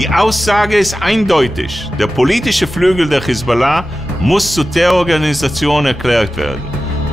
Die Aussage ist eindeutig. Der politische Flügel der Hisbollah muss zur Terrororganisation erklärt werden.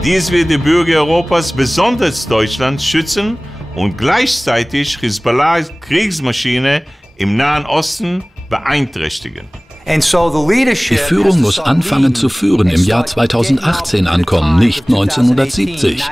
Dies wird die Bürger Europas, besonders Deutschland, schützen und gleichzeitig Hisbollahs Kriegsmaschine im Nahen Osten beeinträchtigen. Die Führung muss anfangen zu führen im Jahr 2018 ankommen, nicht 1970.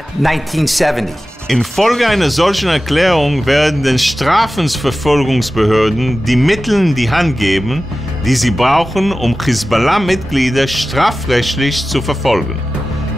Infolge einer solchen Erklärung werden den Strafensverfolgungsbehörden die Mittel in die Hand geben, die sie brauchen, um Hisbollah-Mitglieder strafrechtlich zu verfolgen.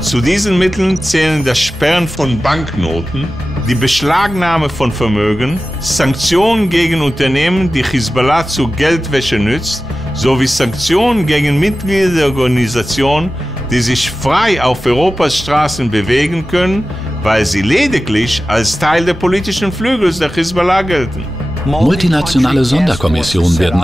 Zu diesen Mitteln zählen das Sperren von Banknoten, die Beschlagnahme von Vermögen, Sanktionen gegen Unternehmen, die Hisbollah zu Geldwäsche nützt, sowie Sanktionen gegen Mitglieder der Organisation, die sich frei auf Europas Straßen bewegen können, weil sie lediglich als Teil der politischen Flügels der Hisbollah gelten. Multinationale Sonderkommissionen werden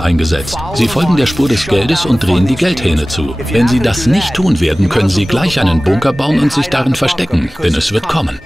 eingesetzt. Sie folgen der Spur des Geldes und drehen die Geldhähne zu. Wenn sie das nicht tun werden, können sie gleich einen Bunker bauen und sich darin verstecken, denn es wird kommen.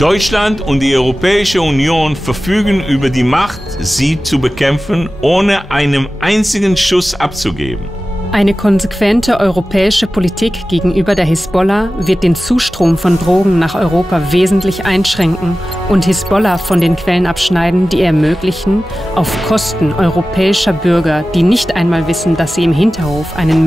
Deutschland und die Europäische Union verfügen über die Macht, sie zu bekämpfen, ohne einen einzigen Schuss abzugeben. Eine konsequente europäische Politik gegenüber der Hisbollah wird den Zustrom von Drogen nach Europa wesentlich einschränken und Hisbollah von den Quellen abschneiden, die ermöglichen, auf Kosten europäischer Bürger, die nicht einmal wissen, dass sie im Hinterhof einen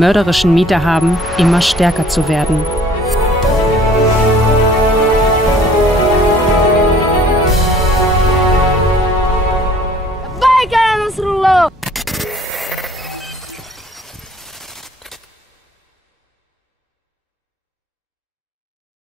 mörderischen Mieter haben, immer stärker zu werden.